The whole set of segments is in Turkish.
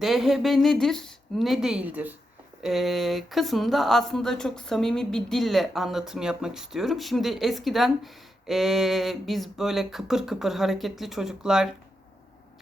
DHB nedir, ne değildir e, kısmında aslında çok samimi bir dille anlatım yapmak istiyorum. Şimdi eskiden e, biz böyle kıpır kıpır hareketli çocuklar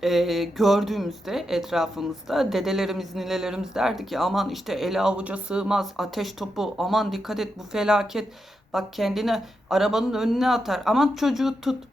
e, gördüğümüzde etrafımızda dedelerimiz, ninelerimiz derdi ki aman işte ele avuca sığmaz, ateş topu, aman dikkat et bu felaket, bak kendini arabanın önüne atar, aman çocuğu tut.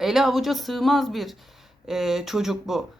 Ele avuca sığmaz bir e, çocuk bu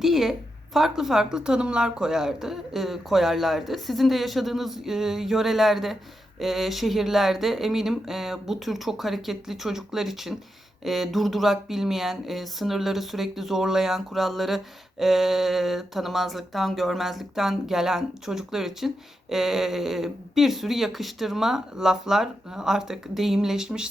diye farklı farklı tanımlar koyardı, e, koyarlardı. Sizin de yaşadığınız e, yörelerde, e, şehirlerde eminim e, bu tür çok hareketli çocuklar için e, durdurak bilmeyen, e, sınırları sürekli zorlayan, kuralları e, tanımazlıktan, görmezlikten gelen çocuklar için e, bir sürü yakıştırma laflar, artık deyimleşmiş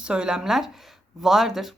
söylemler vardır.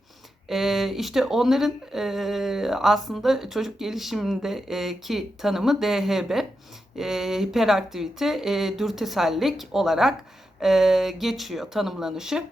E, işte onların e, aslında çocuk gelişimindeki tanımı DHB, e, hiperaktivite, e, dürtesellik olarak e, geçiyor tanımlanışı.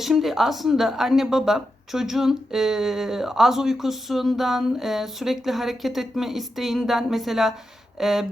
Şimdi aslında anne baba çocuğun e, az uykusundan, e, sürekli hareket etme isteğinden mesela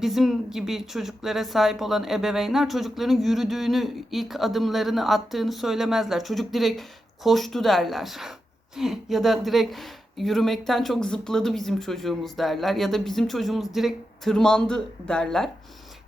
bizim gibi çocuklara sahip olan ebeveynler çocukların yürüdüğünü, ilk adımlarını attığını söylemezler. Çocuk direkt koştu derler. ya da direkt yürümekten çok zıpladı bizim çocuğumuz derler. Ya da bizim çocuğumuz direkt tırmandı derler.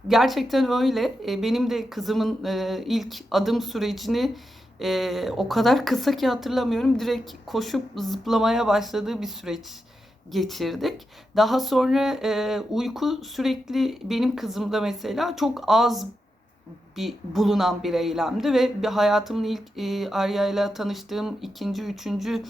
Gerçekten öyle. E, benim de kızımın e, ilk adım sürecini e, o kadar kısa ki hatırlamıyorum. Direkt koşup zıplamaya başladığı bir süreç geçirdik. Daha sonra uyku sürekli benim kızımda mesela çok az bir bulunan bir eylemdi ve bir hayatımın ilk e, Arya ile tanıştığım ikinci, üçüncü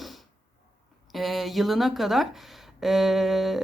e, yılına kadar e,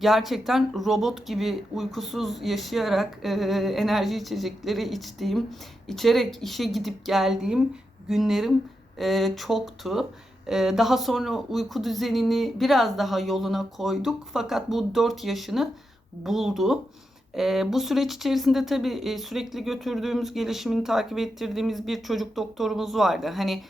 gerçekten robot gibi uykusuz yaşayarak e, enerji içecekleri içtiğim, içerek işe gidip geldiğim günlerim e, çoktu. E, daha sonra uyku düzenini biraz daha yoluna koyduk fakat bu 4 yaşını buldu. E, bu süreç içerisinde tabii e, sürekli götürdüğümüz, gelişimini takip ettirdiğimiz bir çocuk doktorumuz vardı. Hani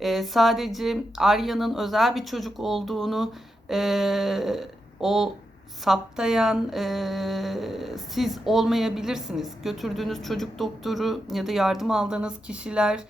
e, sadece Arya'nın özel bir çocuk olduğunu e, o saptayan e, siz olmayabilirsiniz. Götürdüğünüz çocuk doktoru ya da yardım aldığınız kişiler,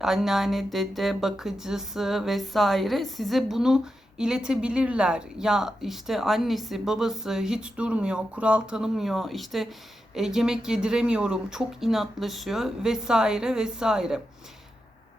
anneanne, dede, bakıcısı vesaire size bunu iletebilirler. Ya işte annesi, babası hiç durmuyor, kural tanımıyor, işte e, yemek yediremiyorum, çok inatlaşıyor vesaire vesaire.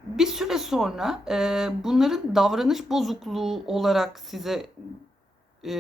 Bir süre sonra e, bunların davranış bozukluğu olarak size e,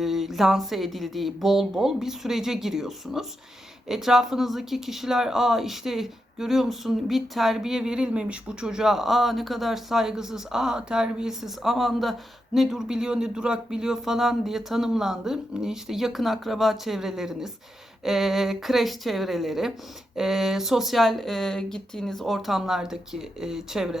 lanse edildiği bol bol bir sürece giriyorsunuz. Etrafınızdaki kişiler aa işte Görüyor musun bir terbiye verilmemiş bu çocuğa. Aa ne kadar saygısız, aa terbiyesiz, aman da ne dur biliyor ne durak biliyor falan diye tanımlandı. İşte yakın akraba çevreleriniz, e, kreş çevreleri, e, sosyal e, gittiğiniz ortamlardaki e, çevre,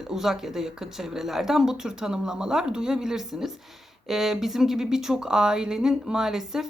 uzak ya da yakın çevrelerden bu tür tanımlamalar duyabilirsiniz. E, bizim gibi birçok ailenin maalesef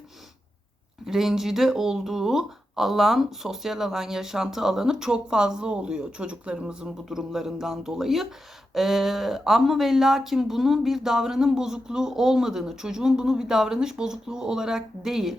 rencide olduğu alan, sosyal alan, yaşantı alanı çok fazla oluyor çocuklarımızın bu durumlarından dolayı. Ee, ama ve lakin bunun bir davranım bozukluğu olmadığını, çocuğun bunu bir davranış bozukluğu olarak değil,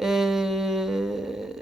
ee,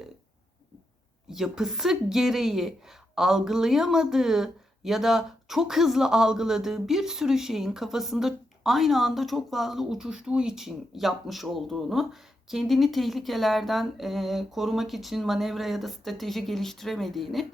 yapısı gereği algılayamadığı ya da çok hızlı algıladığı bir sürü şeyin kafasında aynı anda çok fazla uçuştuğu için yapmış olduğunu kendini tehlikelerden e, korumak için manevra ya da strateji geliştiremediğini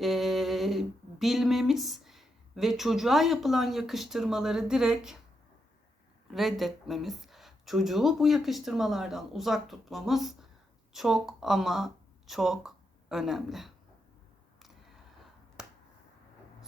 e, bilmemiz ve çocuğa yapılan yakıştırmaları direkt reddetmemiz, çocuğu bu yakıştırmalardan uzak tutmamız çok ama çok önemli.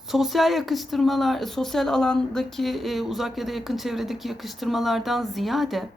Sosyal yakıştırmalar, sosyal alandaki uzak ya da yakın çevredeki yakıştırmalardan ziyade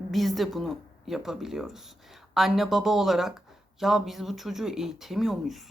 biz de bunu yapabiliyoruz. Anne baba olarak ya biz bu çocuğu eğitemiyor muyuz?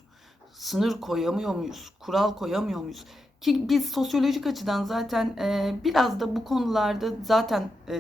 Sınır koyamıyor muyuz? Kural koyamıyor muyuz? Ki biz sosyolojik açıdan zaten e, biraz da bu konularda zaten e,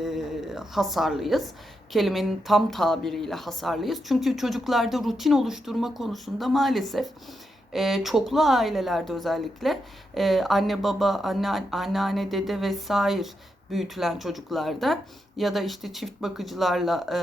hasarlıyız. Kelimenin tam tabiriyle hasarlıyız. Çünkü çocuklarda rutin oluşturma konusunda maalesef e, çoklu ailelerde özellikle e, anne baba, anne anneanne, dede vesaire büyütülen çocuklarda ya da işte çift bakıcılarla e,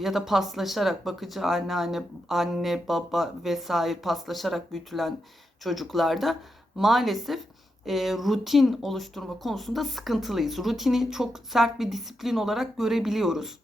ya da paslaşarak bakıcı anneanne anne baba vesaire paslaşarak büyütülen çocuklarda maalesef e, rutin oluşturma konusunda sıkıntılıyız. Rutini çok sert bir disiplin olarak görebiliyoruz.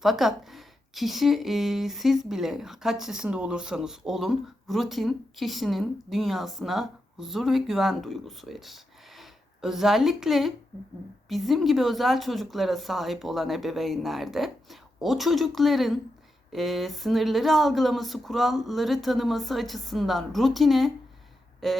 Fakat kişi e, siz bile kaç yaşında olursanız olun rutin kişinin dünyasına huzur ve güven duygusu verir. Özellikle bizim gibi özel çocuklara sahip olan ebeveynlerde o çocukların e, sınırları algılaması, kuralları tanıması açısından rutine e,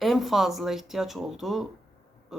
en fazla ihtiyaç olduğu e,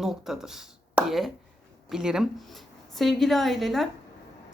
noktadır diye bilirim. Sevgili aileler,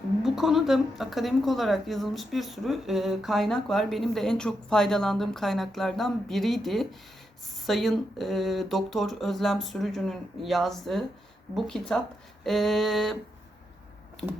bu konuda akademik olarak yazılmış bir sürü e, kaynak var. Benim de en çok faydalandığım kaynaklardan biriydi. Sayın e, Doktor Özlem Sürücü'nün yazdığı bu kitap. E,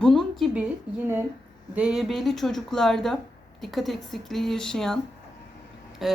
bunun gibi yine DYB'li çocuklarda dikkat eksikliği yaşayan e,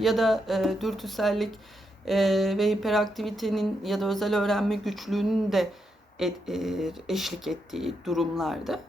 ya da e, dürtüsellik e, ve hiperaktivitenin ya da özel öğrenme güçlüğünün de et, e, eşlik ettiği durumlarda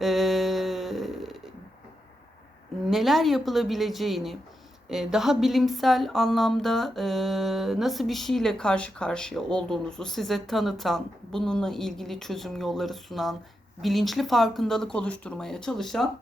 e, neler yapılabileceğini e, daha bilimsel anlamda e, nasıl bir şeyle karşı karşıya olduğunuzu size tanıtan, bununla ilgili çözüm yolları sunan, bilinçli farkındalık oluşturmaya çalışan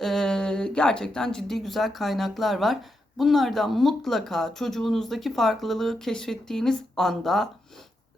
e, gerçekten ciddi güzel kaynaklar var. Bunlardan mutlaka çocuğunuzdaki farklılığı keşfettiğiniz anda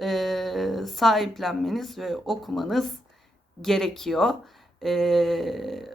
e, sahiplenmeniz ve okumanız gerekiyor. E,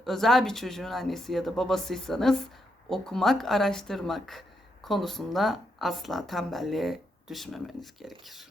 özel bir çocuğun annesi ya da babasıysanız okumak, araştırmak konusunda asla tembelliğe düşmemeniz gerekir.